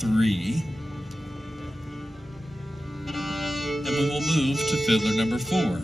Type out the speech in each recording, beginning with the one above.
three. And we will move to fiddler number four.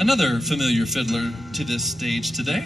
Another familiar fiddler to this stage today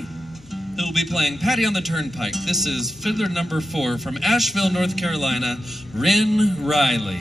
who will be playing Patty on the Turnpike. This is fiddler number four from Asheville, North Carolina, Ryn Riley.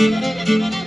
Música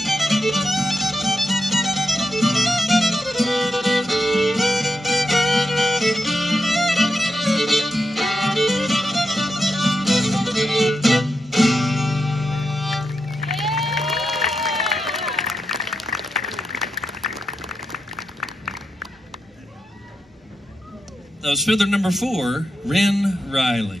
That was fiddler number four, Ryn Riley.